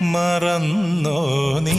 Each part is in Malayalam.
മറന്നോ നീ?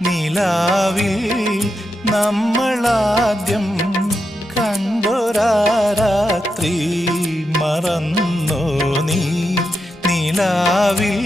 നിലാവിൽ നമ്മളാദ്യം കണ്ടൊരാരാത്രി മറന്നോ നീ? നിലാവിൽ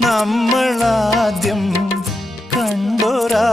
നമ്മളാദ്യം കണ്ടൊരാരാത്രി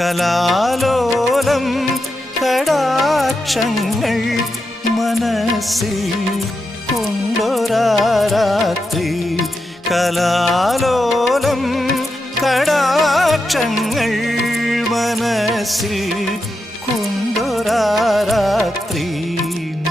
കലാലോലം കടാക്ഷങ്ങൾ മനസ്സിൽ കൊണ്ടൊരാരാത്രി കലാലോലം കടാക്ഷങ്ങൾ മനസ്സിൽ കൊണ്ടൊരാരാത്രി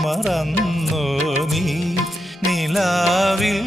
മറന്നോ നീ? നിലാവിൽ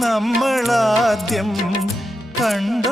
നമ്മളാദ്യം കണ്ടൊരാരാത്രി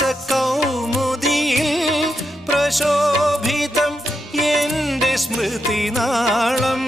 കൗമുദിയിൽ പ്രശോഭിതം എന്റെ സ്മൃതിനാളം.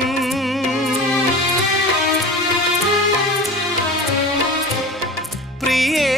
പ്രിയേ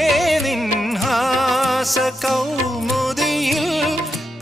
കൗമുദിയിൽ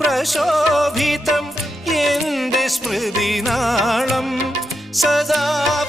പ്രശോഭിതം എന്റെ സ്മൃതിനാളം. സദാ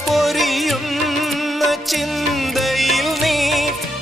പൊരിയുന്ന ചിന്തയിൽ നീ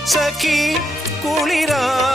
സഖി കുളിരാർന്ന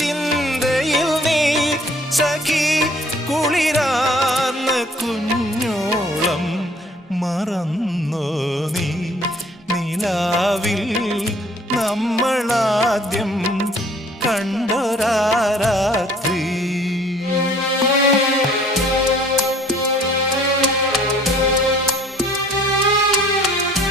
ചിന്തയിൽ നീ സഖി കുളിരാർന്ന കുഞ്ഞോളം മറന്നോ നീ. നിലാവിൽ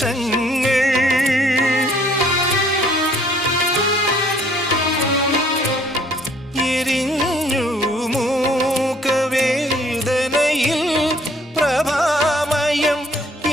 ഹർഷങ്ങൾ എരിഞ്ഞു മൂക്കവേദനയിൽ പ്രഭാമയം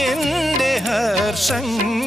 എന്റെ ഹർഷങ്ങൾ.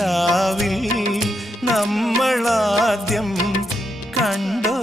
നിലാവിൽ നമ്മളാദ്യം കണ്ടൊരാരാത്രി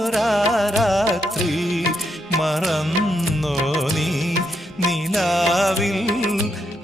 മറന്നോ നീ? നിലാവിൽ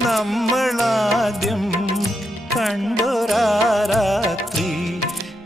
നമ്മളാദ്യം കണ്ടൊരാരാത്രി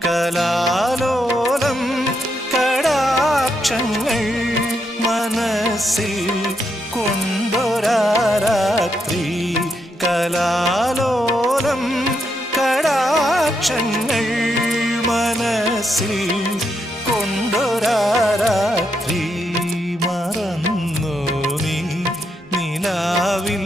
കലാലോലം കടാക്ഷങ്ങൾ മനസ്സിൽ കൊണ്ടൊരാരാത്രി കലാലോലം മനസ്സിൽ കൊണ്ടൊരാരാത്രി മറന്നു നീ. നിലാവിൽ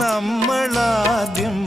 നമ്മളാദ്യം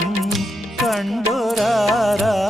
കണ്ടൊരാരാത്രി